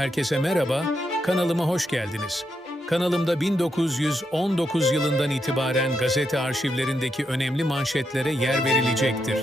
Herkese merhaba, kanalıma hoş geldiniz. Kanalımda 1919 yılından itibaren gazete arşivlerindeki önemli manşetlere yer verilecektir.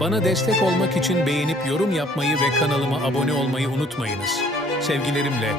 Bana destek olmak için beğenip yorum yapmayı ve kanalıma abone olmayı unutmayınız. Sevgilerimle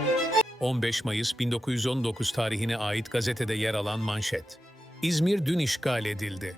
15 Mayıs 1919 tarihine ait gazetede yer alan manşet. İzmir dün işgal edildi.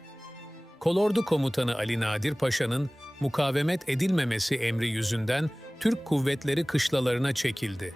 Kolordu Komutanı Ali Nadir Paşa'nın mukavemet edilmemesi emri yüzünden Türk kuvvetleri kışlalarına çekildi.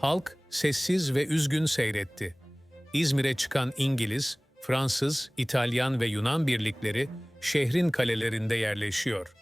Halk sessiz ve üzgün seyretti. İzmir'e çıkan İngiliz, Fransız, İtalyan ve Yunan birlikleri şehrin kalelerinde yerleşiyor.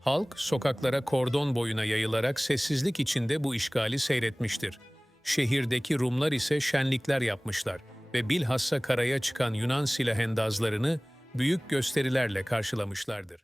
Halk sokaklara kordon boyuna yayılarak sessizlik içinde bu işgali seyretmiştir. Şehirdeki Rumlar ise şenlikler yapmışlar ve bilhassa karaya çıkan Yunan silahendazlarını büyük gösterilerle karşılamışlardır.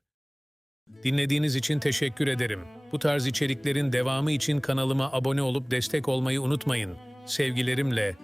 Dinlediğiniz için teşekkür ederim. Bu tarz içeriklerin devamı için kanalıma abone olup destek olmayı unutmayın. Sevgilerimle